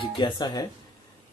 जिज्ञासा है,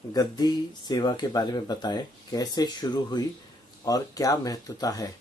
गद्दी सेवा के बारे में बताएँ, कैसे शुरू हुई और क्या महत्वता है?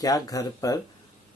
क्या घर पर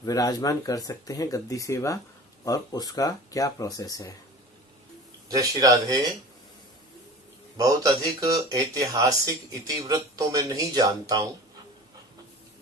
विराजमान कर सकते हैं गद्दी सेवा और उसका क्या प्रोसेस है? जय श्री राधे। बहुत अधिक ऐतिहासिक इतिवृत्त तो मैं नहीं जानता हूँ।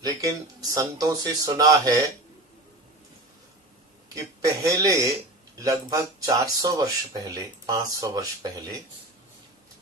लेकिन संतों से सुना है कि पहले, लगभग 400 वर्ष पहले 500 वर्ष पहले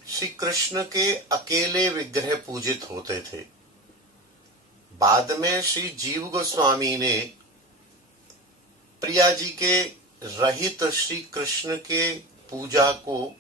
श्री कृष्ण के अकेले विग्रह पूजित होते थे। बाद में श्री जीव गोस्वामी ने प्रिया जी के रहित श्री कृष्ण के पूजा को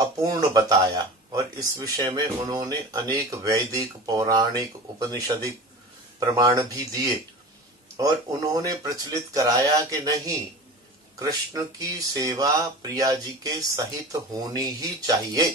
अपूर्ण बताया और इस विषय में उन्होंने अनेक वैदिक, पौराणिक, उपनिषदिक प्रमाण भी दिए और उन्होंने प्रचलित कराया कि नहीं, कृष्ण की सेवा प्रिया जी के सहित होनी ही चाहिए,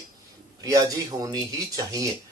प्रिया जी होनी ही चाहिए।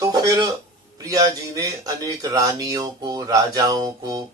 तो फिर प्रिया जी ने अनेक रानियों को, राजाओं को,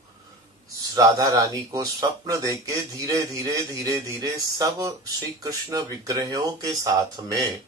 राधा रानी को स्वप्न देके धीरे धीरे धीरे धीरे सब श्री कृष्ण विग्रहों के साथ में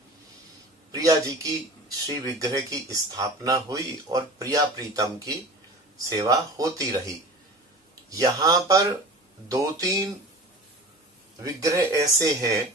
प्रिया जी की श्री विग्रह की स्थापना हुई और प्रिया प्रीतम की सेवा होती रही। यहाँ पर दो तीन विग्रह ऐसे हैं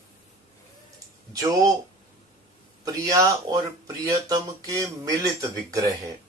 जो प्रिया और प्रियतम के मिलित विग्रह हैं,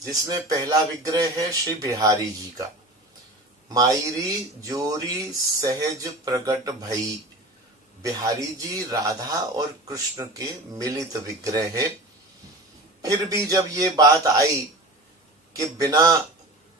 जिसमें पहला विग्रह है श्री बिहारी जी का। मायरी, जोरी, सहज, प्रगट भई बिहारी जी, राधा और कृष्ण के मिलित विग्रह हैं। फिर भी जब ये बात आई कि बिना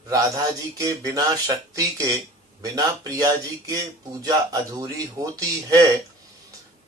राधा जी के, बिना शक्ति के, बिना प्रिया जी के पूजा अधूरी होती है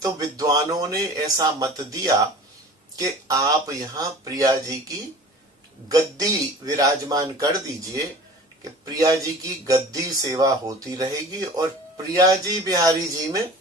तो विद्वानों ने ऐसा मत दिया कि आप यहाँ प्रिया जी की गद्दी विराजमान कर दीजिए कि प्रिया जी की गद्दी सेवा होती रहेगी और प्रिया जी बिहारी जी में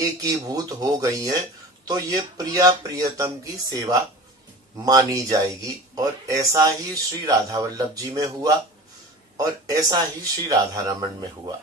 एकीभूत हो गई हैं तो ये प्रिया प्रियतम की सेवा मानी जाएगी। और ऐसा ही श्री राधा वल्लभ जी में हुआ, और ऐसा ही श्री राधा रमन में हुआ।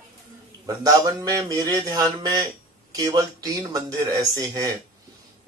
वृंदावन में मेरे ध्यान में केवल तीन मंदिर ऐसे हैं,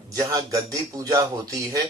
जहाँ गद्दी पूजा होती है।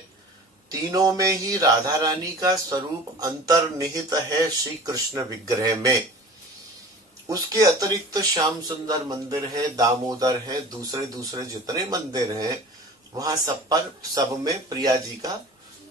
तीनों में ही राधा रानी का स्वरूप अंतर्निहित है श्री कृष्ण विग्रह में। उसके अतिरिक्त तो श्याम सुंदर मंदिर है, दामोदर है दूसरे दूसरे जितने मंदिर हैं, वहाँ सब पर, सब में प्रिया जी का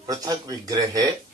पृथक विग्रह है।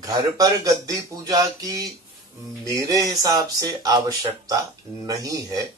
घर पर गद्दी पूजा की मेरे हिसाब से आवश्यकता नहीं है।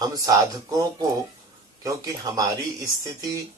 हम साधकों को, क्योंकि हमारी स्थिति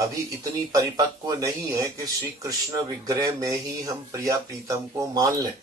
अभी इतनी परिपक्व नहीं है कि श्री कृष्ण विग्रह में ही हम प्रिया प्रीतम को मान लें।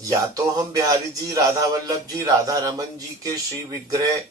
या तो हम बिहारी जी, राधा वल्लभ जी, राधा रमन जी के श्री विग्रह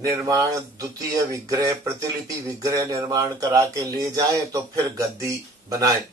निर्माण, द्वितीय विग्रह, प्रतिलिपि विग्रह निर्माण करा के ले जाएँ तो फिर गद्दी बनाएँ।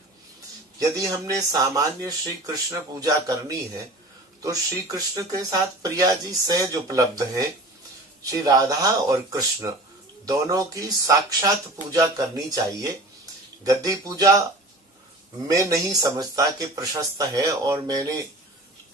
यदि हमने सामान्य श्री कृष्ण पूजा करनी है तो श्री कृष्ण के साथ प्रिया जी सहज उपलब्ध हैं। श्री राधा और कृष्ण दोनों की साक्षात पूजा करनी चाहिए। गद्दी पूजा मैं नहीं समझता कि प्रशस्त है, और मैंने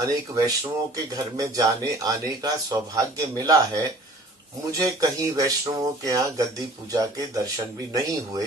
अनेक वैष्णवों के घर में जाने आने का सौभाग्य मिला है, मुझे कहीं वैष्णवों के यहाँ गद्दी पूजा के दर्शन भी नहीं हुए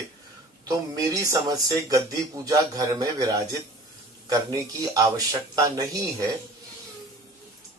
तो मेरी समझ से गद्दी पूजा घर में विराजित करने की आवश्यकता नहीं है।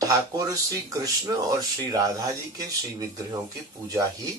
ठाकुर श्री कृष्ण और श्री राधा जी के श्री विग्रहों की पूजा ही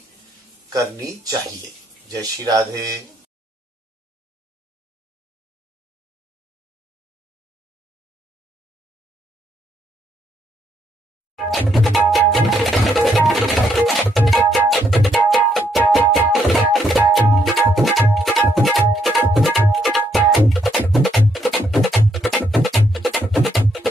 करनी चाहिए। जय श्री राधे।